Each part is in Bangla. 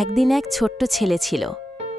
একদিন এক ছোট্ট ছেলে ছিল,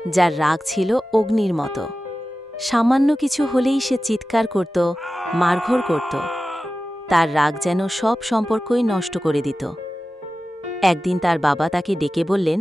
যার রাগ ছিল অগ্নির মতো। সামান্য কিছু হলেই সে চিৎকার করত মারধর করত। তার রাগ যেন সব সম্পর্কই নষ্ট করে দিত। একদিন তার বাবা তাকে ডেকে বললেন,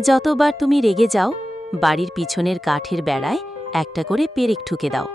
যতবার তুমি রেগে যাও, বাড়ির পিছনের কাঠের বেড়ায় একটা করে পেরেক ঠুকে দাও।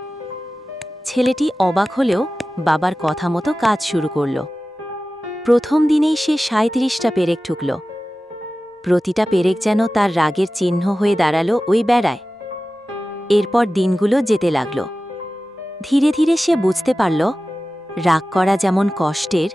ছেলেটি অবাক হলেও বাবার কথা মতো কাজ শুরু করল। প্রথম দিনেই সে সাঁত্রিশটা পেরেক ঠুকল। প্রতিটা পেরেক যেন তার রাগের চিহ্ন হয়ে দাঁড়াল ওই বেড়ায়। এরপর দিনগুলো যেতে লাগল। ধীরে ধীরে সে বুঝতে পারল, রাগ করা যেমন কষ্টের,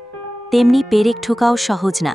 তেমনি পেরেক ঠোকাও সহজ না।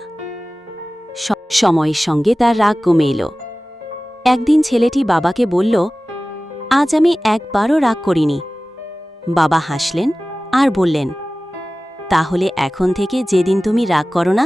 সময়ের সঙ্গে তার রাগ কমে এলো। একদিন ছেলেটি বাবাকে বলল, আজ আমি একবারও রাগ করিনি। বাবা হাসলেন আর বললেন, তাহলে এখন থেকে যেদিন তুমি রাগ করো না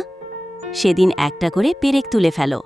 সেদিন একটা করে পেরেক তুলে ফেলো।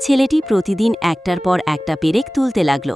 ছেলেটি প্রতিদিন একটার পর একটা পেরেক তুলতে লাগল।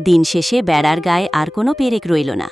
দিন শেষে বেড়ার গায়ে আর কোনো পেরেক রইল না।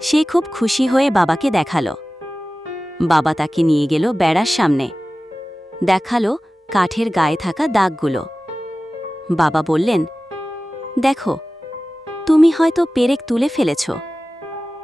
সে খুব খুশি হয়ে বাবাকে দেখাল। বাবা তাকে নিয়ে গেল বেড়ার সামনে। দেখাল কাঠের গায়ে থাকা দাগগুলো। বাবা বললেন, দেখো, তুমি হয়তো পেরেক তুলে ফেলেছ,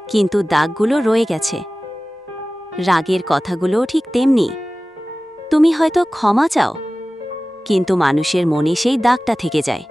কিন্তু দাগগুলো রয়ে গেছে। রাগের কথাগুলোও ঠিক তেমনি। তুমি হয়তো ক্ষমা চাও, কিন্তু মানুষের মনে সেই দাগটা থেকে যায়।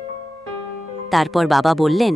তারপর বাবা বললেন,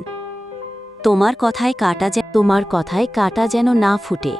তোমার কথায় কাটা যে, তোমার কথায় কাটা যেন না ফুটে।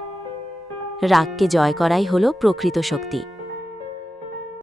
রাগকে জয় করাই হলো প্রকৃত শক্তি।